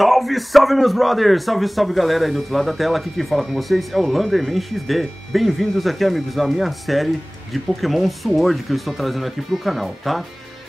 Salve, salve meus brothers! Salve, salve galera aí do outro lado da tela, aqui quem fala com vocês é o Landerman XD. Bem-vindos aqui amigos à minha série de Pokémon Sword que eu estou trazendo aqui pro canal, tá?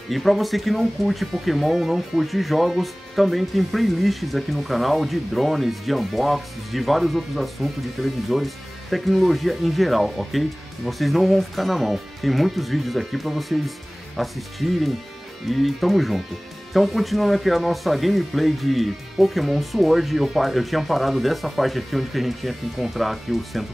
E pra você que não curte Pokémon, não curte jogos, também tem playlists aqui no canal de drones, de unboxings, de vários outros assuntos de televisores, tecnologia em geral, ok? Vocês não vão ficar na mão. Tem muitos vídeos aqui para vocês assistirem e tamo junto. Então, continuando aqui a nossa gameplay de Pokémon Sword, eu, eu tinha parado dessa parte aqui, onde que a gente tinha que encontrar aqui o centro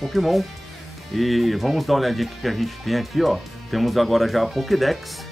Pokémon. E vamos dar uma olhadinha aqui que a gente tem aqui, ó. Temos agora já a Pokédex.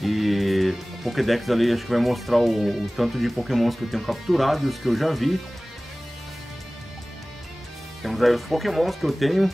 E a Pokédex ali acho que vai mostrar o, o tanto de Pokémons que eu tenho capturado e os que eu já vi. Temos aí os Pokémons que eu tenho.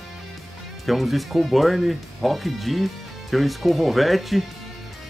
Temos Skullburn, Rock D, tem o Scovovet,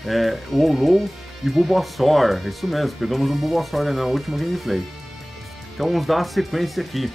é, o Olow e Bulbasaur. Isso mesmo, pegamos um Bulbasaur né, na última gameplay. Então vamos dar a sequência aqui.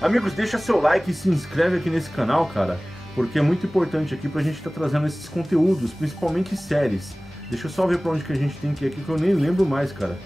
Amigos, deixa seu like e se inscreve aqui nesse canal, cara. Porque é muito importante aqui pra gente estar tá trazendo esses conteúdos, principalmente séries. Deixa eu só ver pra onde que a gente tem que ir aqui, que eu nem lembro mais, cara.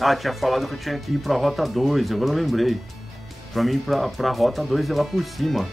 Ah, tinha falado que eu tinha que ir pra Rota 2, agora eu lembrei. Pra mim, pra, pra Rota 2 é lá por cima.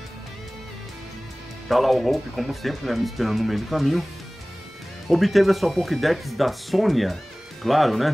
Tá lá o Hope, como sempre, né, me esperando no meio do caminho. Obteve a sua Pokédex da Sônia, claro, né?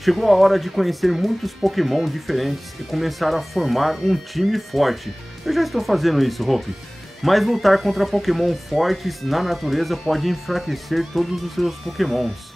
Chegou a hora de conhecer muitos Pokémon diferentes e começar a formar um time forte. Eu já estou fazendo isso, Hope. Mas lutar contra Pokémon fortes na natureza pode enfraquecer todos os seus Pokémons.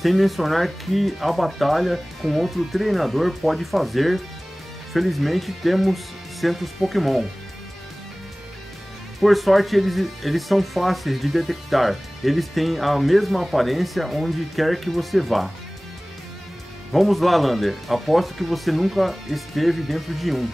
Sem mencionar que a batalha com outro treinador pode fazer. Felizmente temos centros Pokémon, por sorte, eles, eles são fáceis de detectar. Eles têm a mesma aparência onde quer que você vá. Vamos lá, Lander. Aposto que você nunca esteve dentro de um.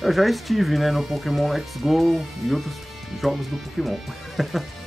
Eu já estive, né, no Pokémon Let's Go e outros jogos do Pokémon.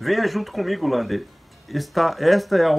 Venha junto comigo, Lander. Esta, esta é, a,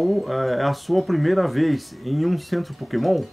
é a sua primeira vez em um centro Pokémon?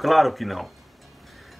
Claro que não.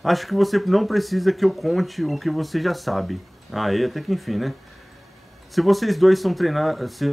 Acho que você não precisa que eu conte o que você já sabe. Aí, até que enfim, né? Se vocês dois são,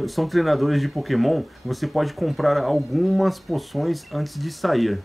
são treinadores de Pokémon, você pode comprar algumas poções antes de sair.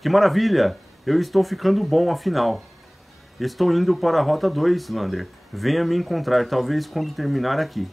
Que maravilha! Eu estou ficando bom afinal. Estou indo para a Rota 2, Lander. Venha me encontrar, talvez quando terminar aqui.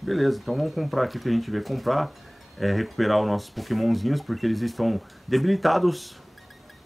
Beleza, então vamos comprar aqui que a gente vai comprar. É, recuperar os nossos Pokémonzinhos, porque eles estão debilitados.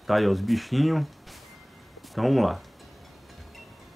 Tá aí os bichinhos. Então vamos lá.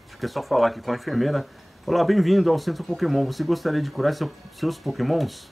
Acho que é só falar aqui com a enfermeira. Olá, bem-vindo ao Centro Pokémon. Você gostaria de curar seu, seus Pokémons?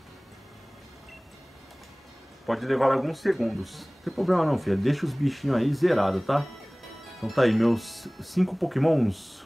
Pode levar alguns segundos. Não tem problema não, filha. Deixa os bichinhos aí zerado, tá? Então tá aí, meus 5 Pokémons.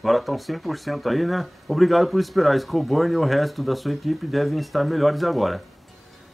Agora estão 100% aí, né? Obrigado por esperar. Skullburn e o resto da sua equipe devem estar melhores agora.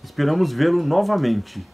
Esperamos vê-lo novamente.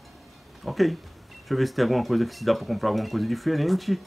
Ok. Deixa eu ver se tem alguma coisa que se dá para comprar alguma coisa diferente.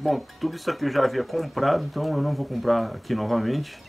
Bom, tudo isso aqui eu já havia comprado, então eu não vou comprar aqui novamente.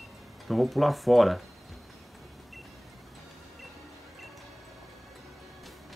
Então vou pular fora.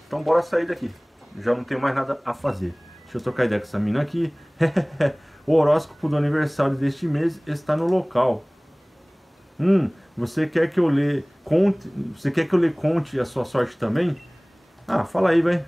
Então bora sair daqui. Já não tenho mais nada a fazer. Deixa eu trocar ideia com essa mina aqui. o horóscopo do aniversário deste mês está no local. Hum, você quer que eu lê conte, você quer que eu lhe conte a sua sorte também? Ah, fala aí, vai.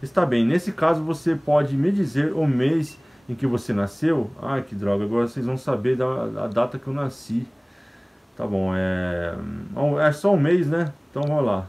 Está bem, nesse caso você pode me dizer o mês em que você nasceu? Ai, que droga, agora vocês vão saber da, da data que eu nasci. Tá bom, é... É só um mês, né? Então vamos lá.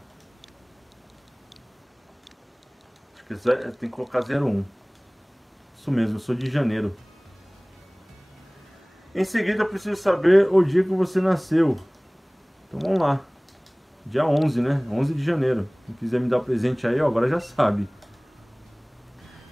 Acho que tem que colocar 01. Isso mesmo, eu sou de janeiro. Em seguida eu preciso saber o dia que você nasceu. Então vamos lá. Dia 11, né? 11 de janeiro. Quem quiser me dar presente aí, ó, agora já sabe.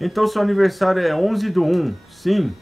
Então seu aniversário é 11 do 1. Sim.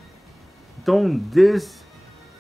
Então, des...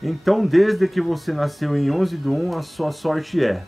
então desde que você nasceu em 11 do 1, a sua sorte é.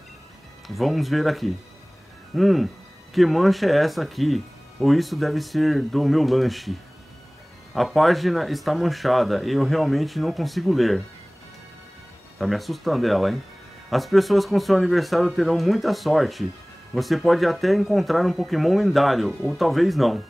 Vamos ver aqui. Hum, que mancha é essa aqui? Ou isso deve ser do meu lanche? A página está manchada e eu realmente não consigo ler. Tá me assustando ela, hein? As pessoas com seu aniversário terão muita sorte. Você pode até encontrar um Pokémon lendário, ou talvez não.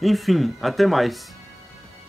Enfim, até mais.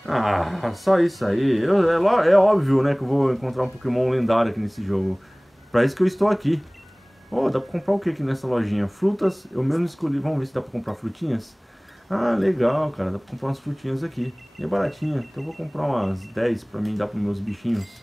Ah, só isso aí. Eu, é, é, óbvio, né, que eu vou encontrar um Pokémon lendário aqui nesse jogo. Pra isso que eu estou aqui. Oh, dá pra comprar o que aqui nessa lojinha? Frutas, eu mesmo escolhi. Vamos ver se dá pra comprar frutinhas. Ah, legal, cara. Dá pra comprar umas frutinhas aqui. E é baratinha. Então eu vou comprar umas 10 pra mim dar pros meus bichinhos.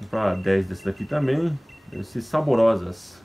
Comprar 10 desse daqui também. Deve ser saborosas.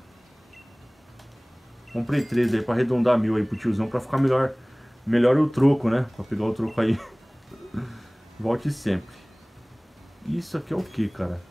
Comprei 13 aí pra arredondar mil aí pro tiozão pra ficar melhor. Melhor o troco, né? Pra pegar o troco aí. Volte sempre. Isso aqui é o que, cara?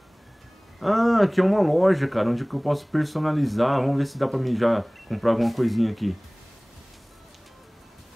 Ah, aqui é uma loja, cara, onde eu posso personalizar. Vamos ver se dá pra mim já comprar alguma coisinha aqui.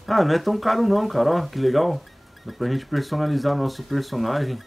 Ah, não é tão caro não, cara. Ó, que legal. Dá pra gente personalizar nosso personagem.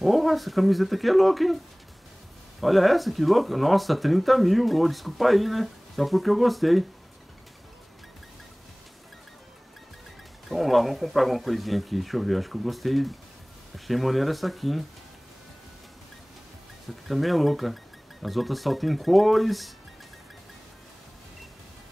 Oh, essa camiseta aqui é louca, hein? Olha essa, que louca. Nossa, 30 mil. Oh, desculpa aí, né? Só porque eu gostei. Então, vamos lá, vamos comprar alguma coisinha aqui. Deixa eu ver, acho que eu gostei. Achei maneira essa aqui, hein? Essa aqui também é louca. As outras só tem cores.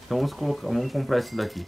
Então vamos, colocar, vamos comprar esse daqui.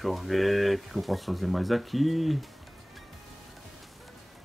Deixa eu ver o que, eu posso fazer mais aqui.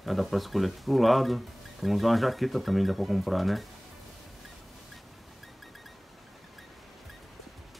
Ah, dá pra escolher aqui pro lado. Vamos usar uma jaqueta também, dá pra comprar, né?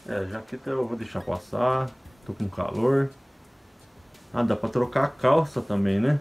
É, jaqueta eu vou deixar passar. Tô com calor. Ah, dá pra trocar a calça também, né?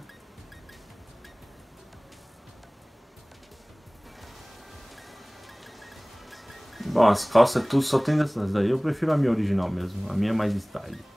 Bom, as calças tudo só tem dessas daí. Eu prefiro a minha original mesmo. A minha é mais style.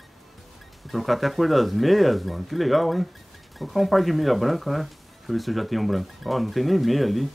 Vou trocar até a cor das meias, mano. Que legal, hein? Vou colocar um par de meia branca, né? Deixa eu ver se eu já tenho um branco. Ó, não tem nem meia ali.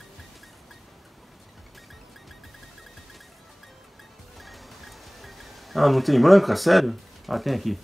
Ah, não tem branca? Sério? Ah, tem aqui.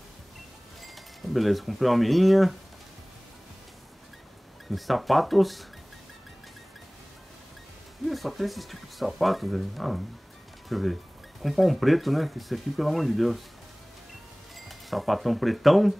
Então, beleza, comprei uma meinha. Tem sapatos. Ih, só tem esse tipo de sapato, velho. Ah, Deixa eu ver. Comprar um preto, né? Que esse aqui, pelo amor de Deus. Sapatão pretão.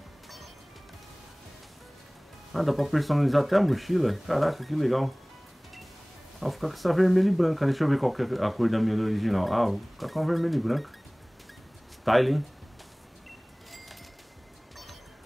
Ah, dá pra personalizar até a mochila. Caraca, que legal. Ah, vou ficar com essa vermelha e branca. Deixa eu ver qual é a cor da minha original. Ah, vou ficar com a vermelha e branca. Styling.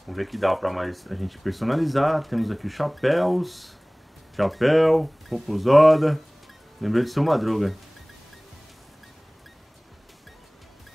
Vamos ver que dá pra mais a gente personalizar. Temos aqui os chapéus. Chapéu, roupa usada. Lembrei de seu Madruga.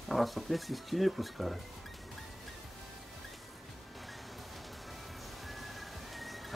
Ah, só tem esses tipos, cara.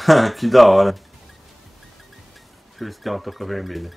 que da hora. Deixa eu ver se tem uma toca vermelha.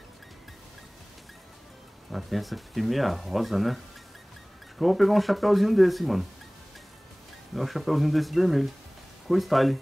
Ah, tem essa aqui meia rosa, né? Acho que eu vou pegar um chapéuzinho desse, mano. É um chapéuzinho desse vermelho. Com style.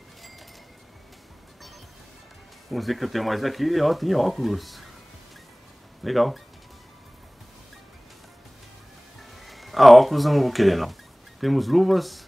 Vamos ver que eu tenho mais aqui. Ó, tem óculos. Legal. Ah, óculos eu não vou querer não. Temos luvas.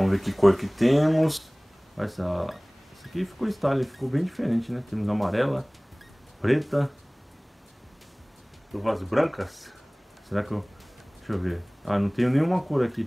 Vamos ver que cor que temos. Essa, essa aqui ficou style, ficou bem diferente, né? Temos amarela, preta, luvas brancas. Será que eu... Deixa eu ver. Ah, não tenho nenhuma cor aqui.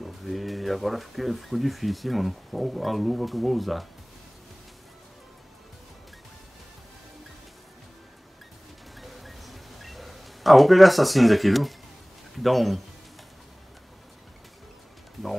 Deixa eu ver. Agora ficou, ficou difícil, hein, mano. Qual a luva que eu vou usar? Ah, vou pegar essa cinza aqui, viu? Acho que dá um...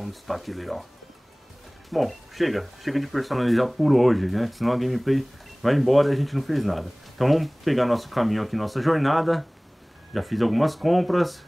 Um destaque legal. Bom, chega. Chega de personalizar por hoje, né? Senão a gameplay vai embora e a gente não fez nada. Então vamos pegar nosso caminho aqui, nossa jornada. Já fiz algumas compras.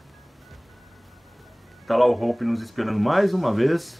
Tá lá o Hope nos esperando mais uma vez.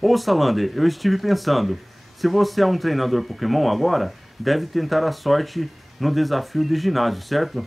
Ô Salander, eu estive pensando. Se você é um treinador Pokémon agora, deve tentar a sorte no desafio de ginásio, certo?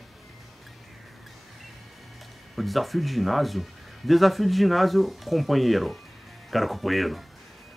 O desafio de ginásio? Desafio de ginásio, companheiro. Cara, companheiro.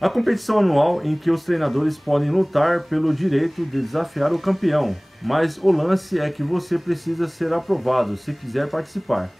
A competição anual em que os treinadores podem lutar pelo direito de desafiar o campeão, mas o lance é que você precisa ser aprovado se quiser participar.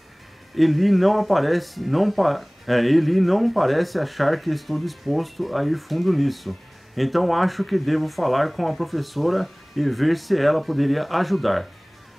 Eli não aparece, não pa, é, não parece achar que estou disposto a ir fundo nisso. Então acho que devo falar com a professora e ver se ela poderia ajudar.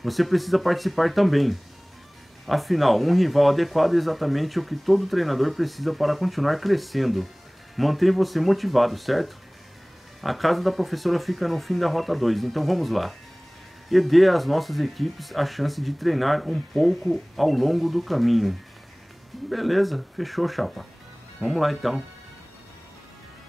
Você precisa participar também. Afinal, um rival adequado é exatamente o que todo treinador precisa para continuar crescendo. Mantém você motivado, certo? A casa da professora fica no fim da rota 2, então vamos lá. E dê às nossas equipes a chance de treinar um pouco ao longo do caminho. Beleza, fechou, chapa. Vamos lá então.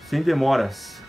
Sem demoras.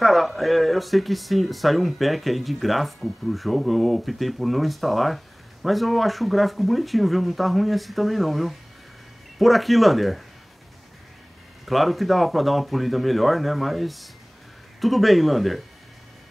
Cara, é, eu sei que se saiu um pack aí de gráfico pro jogo, eu optei por não instalar, mas eu acho o gráfico bonitinho, viu? Não tá ruim assim também não, viu? Por aqui, Lander. Claro que dava para dar uma polida melhor, né? Mas tudo bem, Lander.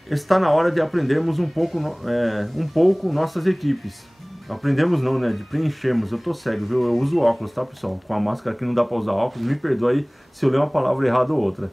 Está na hora de aprendermos um pouco, é, um pouco nossas equipes. Aprendemos não, né? De preenchermos. Eu tô cego, viu? Eu uso óculos, tá, pessoal? Com a máscara aqui não dá para usar óculos. Me perdoe aí se eu ler uma palavra errada ou outra.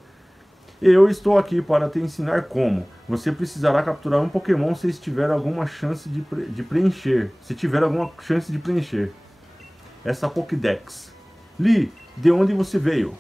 Eu estou aqui para te ensinar como. Você precisará capturar um Pokémon se tiver alguma chance de, pre de preencher. Se tiver alguma chance de preencher. Essa Pokédex. Lee, de onde você veio?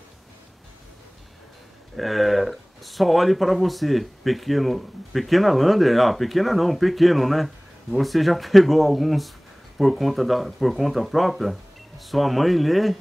É, só olhe para você, pequeno, pequena Lander, ah, pequena não, pequeno, né? Você já pegou alguns por conta, da, por conta própria? Sua mãe lhe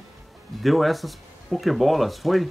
deu essas pokebolas, foi?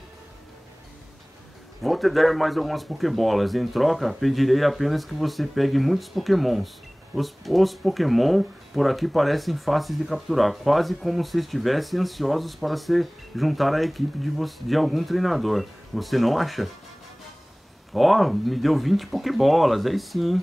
Vou te dar mais algumas pokebolas. Em troca, pedirei apenas que você pegue muitos pokémons. Os, os pokémon por aqui parecem fáceis de capturar, quase como se estivessem ansiosos para se juntar à equipe de, de algum treinador. Você não acha? Ó, oh, me deu 20 Pokébolas, aí sim.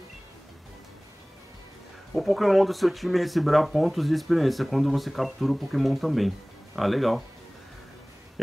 O Pokémon do seu time receberá pontos de experiência quando você captura o Pokémon também. Ah, legal.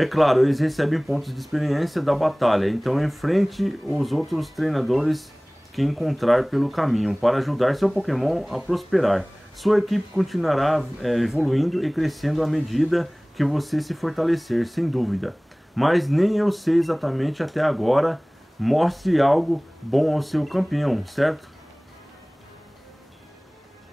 É claro, eles recebem pontos de experiência da batalha, então enfrente os outros treinadores que encontrar pelo caminho para ajudar seu Pokémon a prosperar. Sua equipe continuará é, evoluindo e crescendo à medida que você se fortalecer, sem dúvida. Mas nem eu sei exatamente até agora. Mostre algo bom ao seu campeão, certo?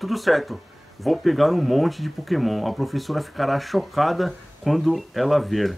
Tudo certo. Vou pegar um monte de Pokémon. A professora ficará chocada quando ela ver.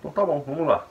Então tá bom, vamos lá.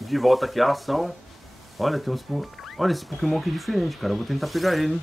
De volta aqui a ação. Olha, tem uns... Olha esse Pokémon aqui diferente, cara. Eu vou tentar pegar ele, hein?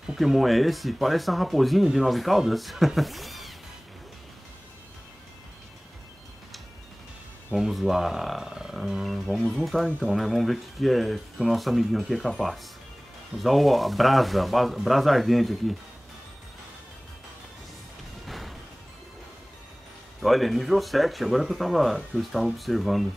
Que Pokémon é esse? Parece uma raposinha de nove caudas. Vamos lá. Vamos lutar então, né? Vamos ver o que, que, é, que o nosso amiguinho aqui é capaz. Usar o, a brasa, a brasa ardente aqui. Olha, nível 7, agora que eu, tava, que eu estava observando.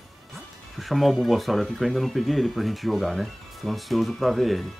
Deixa eu chamar o Bulbasaur aqui, que eu ainda não peguei ele pra gente jogar, né? Estou ansioso pra ver ele.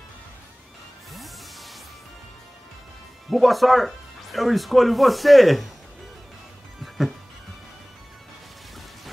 Bulbasaur, eu escolho você!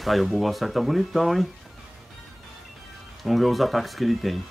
Tá aí, o Bulbasaur tá bonitão, hein? Vamos ver os ataques que ele tem.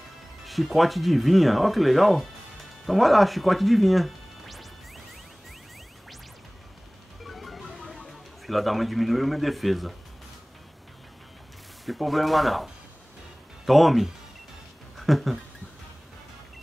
Chicote de vinha, olha que legal. Então vai lá, chicote de vinha. Fila da mãe diminuiu minha defesa. Tem problema não. Tome!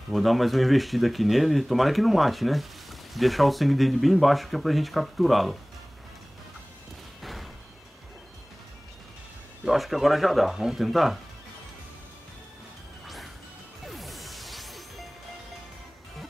Vou dar mais uma investida aqui nele. Tomara que não mate, né? Deixar o sangue dele bem baixo que é pra gente capturá-lo. Eu acho que agora já dá. Vamos tentar?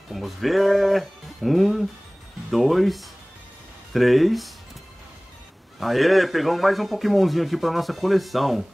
Vamos ver. Um, dois, três. Aê, pegamos mais um Pokémonzinho aqui para nossa coleção.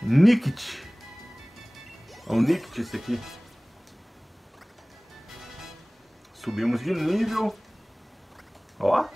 Nickit. É o Nickit esse aqui. Subimos de nível. Ó.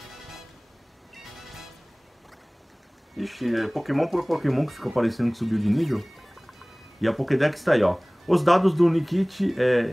Ixi, é Pokémon por Pokémon que fica parecendo que subiu de nível. E a Pokédex está aí, ó. Os dados do Nikit, é,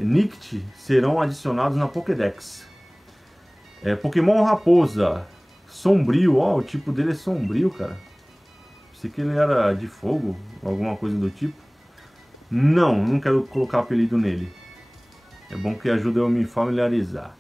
serão adicionados na Pokédex. É, Pokémon Raposa. Sombrio, ó, o tipo dele é sombrio, cara. Pensei que ele era de fogo, alguma coisa do tipo. Não, não quero colocar apelido nele. É bom que ajuda eu me familiarizar.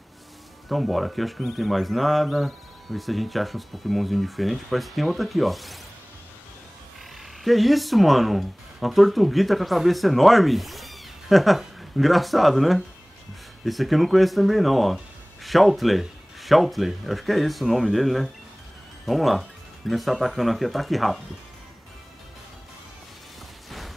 Então bora, aqui acho que não tem mais nada. Ver se a gente acha uns pokémonzinhos diferentes. Parece que tem outro aqui, ó. Que isso, mano? Uma tortuguita com a cabeça enorme. Engraçado, né? Esse aqui eu não conheço também não, ó. Shoutler. Shoutler. Acho que é esse o nome dele, né? Vamos lá. Começar atacando aqui. Ataque rápido.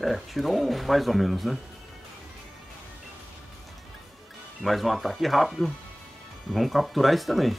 É, tirou um, mais ou menos, né? Mais um ataque rápido. Vamos capturar esse também.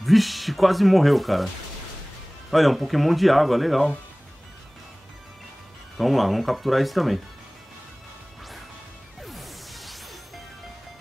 Vixe, quase morreu, cara. Olha, é um Pokémon de água, legal. Então vamos lá, vamos capturar esse também.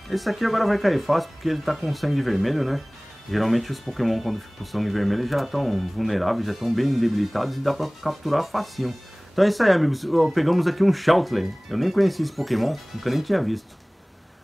Esse aqui agora vai cair fácil porque ele tá com sangue vermelho, né? Geralmente os Pokémon quando ficam com sangue vermelho já estão vulneráveis, já estão bem debilitados e dá pra capturar facinho. Então é isso aí, amigos. Pegamos aqui um Shoutly. Eu nem conhecia esse Pokémon, nunca nem tinha visto.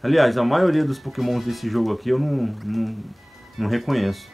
Aliás, a maioria dos Pokémons desse jogo aqui eu não, não, não reconheço.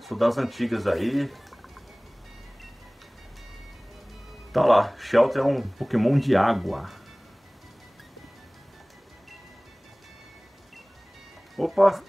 Sou das antigas aí. Tá lá, Shelter é um Pokémon de água. Opa!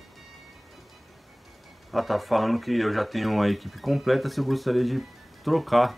Ah, tá falando que eu já tenho a equipe completa, se eu gostaria de trocar.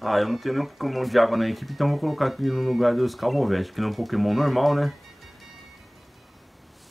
Ah, eu não tenho nenhum Pokémon de água na equipe, então vou colocar aqui no lugar dos Calvovete, que não é um Pokémon normal, né?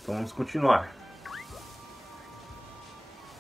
Então vamos continuar.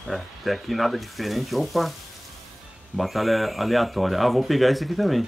É, até aqui nada diferente. Opa! Batalha aleatória. Ah, vou pegar esse aqui também.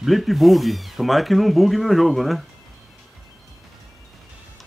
Blip Bug. Tomara que não bugue meu jogo, né?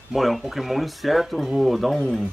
Bom, é um Pokémon inseto. Eu vou dar um,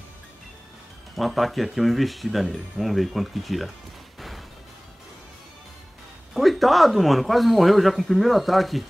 um ataque aqui, uma investida nele. Vamos ver quanto que tira. Coitado, mano. Quase morreu já com o primeiro ataque.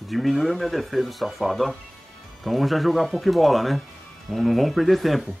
Diminuiu minha defesa, o safado, ó. Então vamos já jogar Pokébola, né? Não, não vamos perder tempo.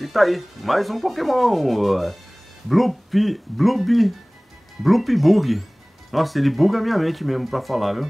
E tá aí, mais um Pokémon. Bloop, Bloop, Bloop Bug. Nossa, ele buga a minha mente mesmo pra falar, viu?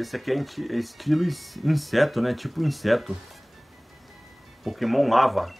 Esse aqui é, é estilo inseto, né? Tipo inseto. Pokémon lava.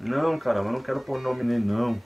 Não, caramba, eu não quero pôr nome nele, não.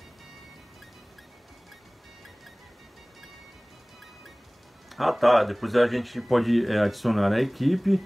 Ah tá, depois a gente pode é, adicionar a equipe,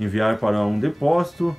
enviar para um depósito,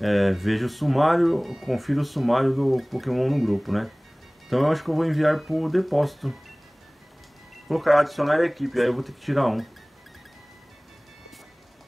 é, veja o sumário, confira o sumário do Pokémon no grupo, né? Então eu acho que eu vou enviar para o depósito. Colocar adicionar a equipe, aí eu vou ter que tirar um.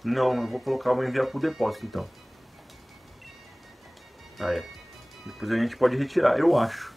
Não, eu vou colocar, vou enviar para o depósito então. Ah é. Depois a gente pode retirar, eu acho.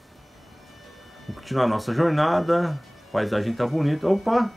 Vamos continuar a nossa jornada. A paisagem tá bonita. Opa!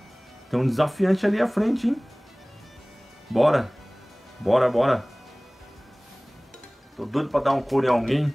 Tem um desafiante ali à frente, hein? Bora. Bora, bora. Tô doido pra dar um couro em alguém.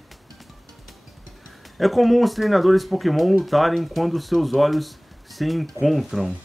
É comum os treinadores Pokémon lutarem quando seus olhos se encontram.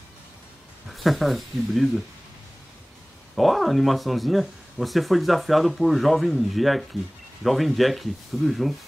que brisa. Ó, animaçãozinha. Você foi desafiado por Jovem Jack. Jovem Jack, tudo junto.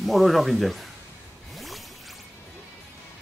Morou, Jovem Jack.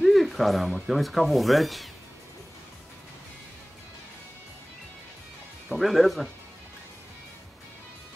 Ih, caramba, tem um escavovete. Então beleza.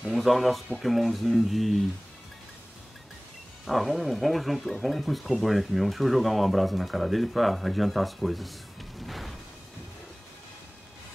Vamos usar o nosso Pokémonzinho de... Ah, vamos, vamos junto, vamos com o Scoburn aqui mesmo. Deixa eu jogar uma brasa na cara dele pra adiantar as coisas.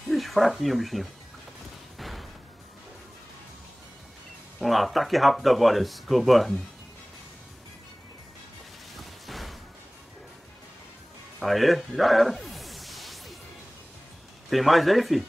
Ixi, fraquinho bichinho. Vamos lá, ataque rápido agora, Scoburn. Aê, já era. Tem mais aí, fi?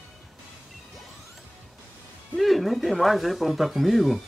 Ih, nem tem mais aí pra lutar comigo.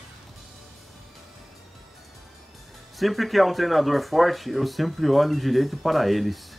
Sempre que há um treinador forte, eu sempre olho direito para eles.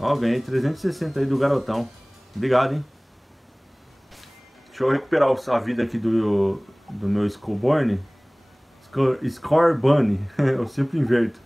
Ó, ganhei 360 aí do garotão. Obrigado, hein? Deixa eu recuperar a vida aqui do, do meu Skullborn. Scorbunny. eu sempre inverto.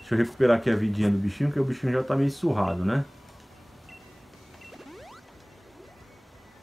Deixa eu recuperar aqui a vidinha do bichinho, que o bichinho já tá meio surrado, né?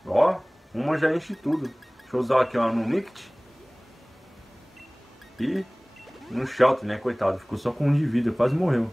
Ó, uma já enche tudo. Deixa eu usar aqui uma no Nict. E no Shelter, né? Coitado, ficou só com um de vida, quase morreu.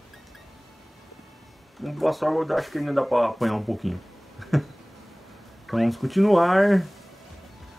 Um Bulbasaur acho que ainda dá pra apanhar um pouquinho. então vamos continuar.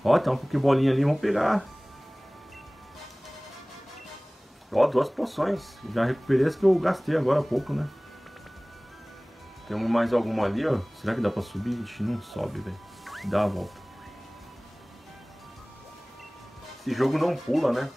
Ó, tem uma Pokébolinha ali, vamos pegar. Ó, duas poções. Já recuperei as que eu gastei agora há pouco, né? Tem mais alguma ali, ó. Será que dá pra subir? Ixi, não sobe, velho. Dá a volta. Esse jogo não pula, né?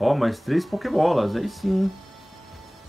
Ó, mais três Pokébolas, aí sim.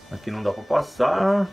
Aqui não dá pra passar.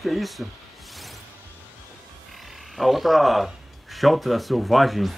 Que isso? A outra Sheltra selvagem.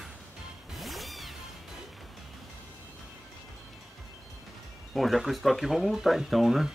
Bom, já que eu estou aqui, vamos lutar então, né?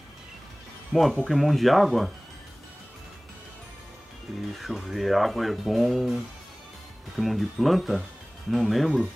Bom, é Pokémon de água. Deixa eu ver, água é bom. Pokémon de planta? Não lembro.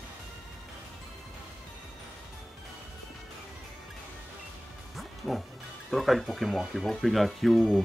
Bom, trocar de Pokémon aqui. Vou pegar aqui o...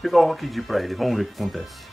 pegar o Rock D pra ele, vamos ver o que acontece.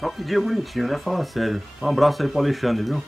Rock D é bonitinho, né? Fala sério. Um abraço aí pro Alexandre, viu?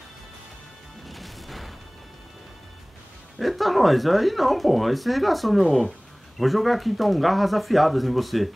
Eita, nós. Aí não, pô. Aí você regaçou meu... Vou jogar aqui então garras afiadas em você.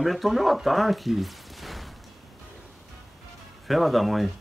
Aumentou meu ataque. Fela da mãe.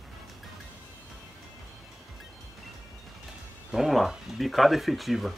Então, vamos lá. Bicada efetiva.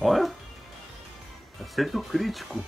Olha. Acerto crítico.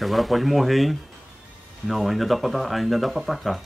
Agora pode morrer, hein? Não, ainda dá pra, ainda dá pra atacar.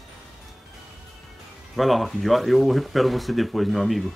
Vai lá, Rock D. Eu recupero você depois, meu amigo.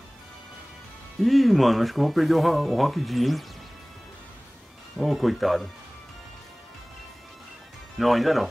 Ih, mano, acho que eu vou perder o, o Rock D, hein? Ô, oh, coitado. Não, ainda não.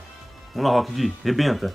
Vamos lá, Rock D. Rebenta.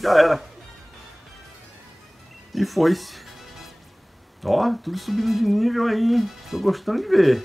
Já era. E foi-se. Ó, tudo subindo de nível aí? Tô gostando de ver.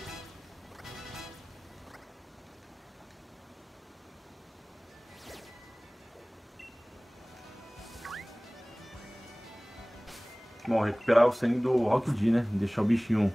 Bom, recuperar o sangue do Rock D, né? Deixar o bichinho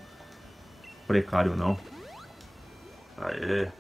precário, não. Aê.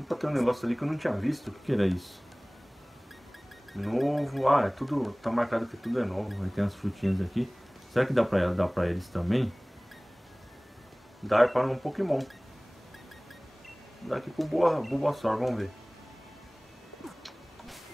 Opa, tem um negócio ali que eu não tinha visto. O que, que era isso? Novo. Ah, é tudo. Tá marcado que tudo é novo. Aí tem as frutinhas aqui. Será que dá pra, dá pra eles também? Dá para um Pokémon. Dá aqui pro Bulbasaur, vamos ver.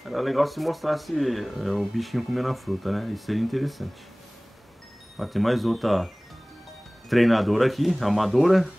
Era legal se mostrasse é, o bichinho comendo a fruta, né? Isso seria interessante. Ah, tem mais outra treinadora aqui, amadora.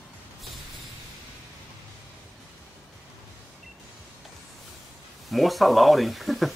Moça Lauren.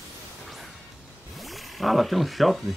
ah, lá tem um Shelter.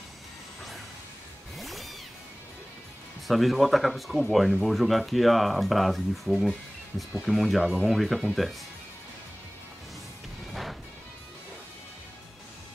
Dessa vez eu vou atacar com o Skullborn. Vou jogar aqui a, a brasa de fogo nesse Pokémon de água. Vamos ver o que acontece.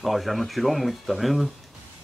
Ó, já não tirou muito, tá vendo?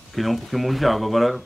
Porque ele é um Pokémon de água. Agora,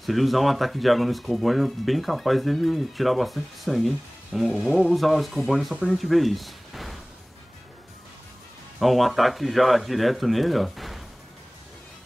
se ele usar um ataque de água no Skullborn, é bem capaz dele tirar bastante sangue, hein? Eu vou usar o Skullborn só pra gente ver isso. Ó, um ataque já direto nele, ó.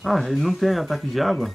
Ah, ele não tem ataque de água?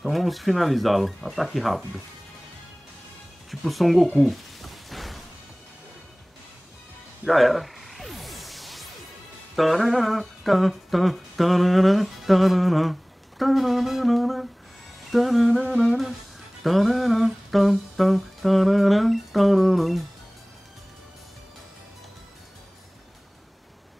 Então vamos finalizá-lo. Ataque rápido. Tipo Son Goku. Já era.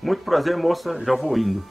Muito prazer, moça. Já vou indo.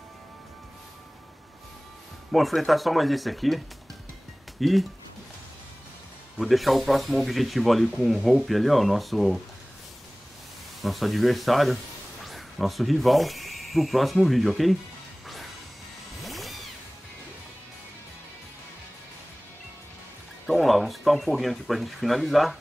Bom, enfrentar só mais esse aqui. E vou deixar o próximo objetivo ali com o Hope ali, ó, nosso nosso adversário nosso rival pro próximo vídeo, ok? Então vamos lá, vamos soltar um foguinho aqui pra gente finalizar.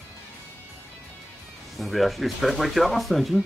Vamos ver, acho, eu espero que vai tirar bastante, hein?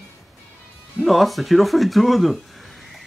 Nossa, tirou foi tudo!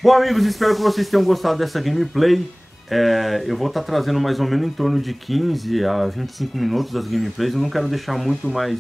Bom amigos, espero que vocês tenham gostado dessa gameplay. É, eu vou estar tá trazendo mais ou menos em torno de 15 a 25 minutos das gameplays. Eu não quero deixar muito mais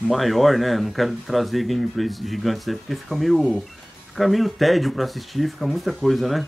maior, né? Não quero trazer gameplays gigantes aí, porque fica meio Fica meio tédio pra assistir, fica muita coisa, né?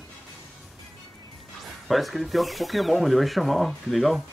Parece que ele tem outro Pokémon, ele vai chamar, ó, que legal.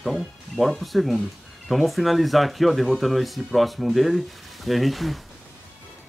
Então, bora pro segundo. Então vou finalizar aqui, ó, derrotando esse próximo dele. E a gente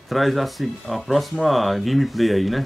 traz a, a próxima gameplay aí, né?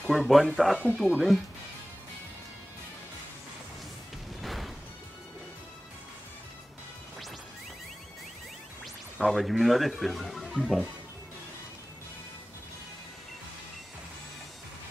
Scorbunny tá com tudo, hein? Ah, vai diminuir a defesa. Que bom.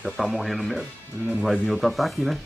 Já tá morrendo mesmo. Não vai vir outro ataque, né?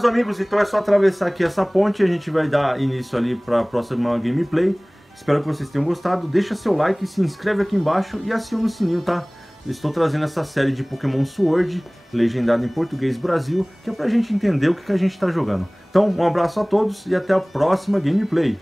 Meus amigos, então é só atravessar aqui essa ponte e a gente vai dar início ali para a próxima gameplay. Espero que vocês tenham gostado. Deixa seu like, se inscreve aqui embaixo e aciona o sininho, tá? estou trazendo essa série de Pokémon Sword, legendada em português Brasil, que é pra gente entender o que, que a gente está jogando. Então, um abraço a todos e até a próxima gameplay.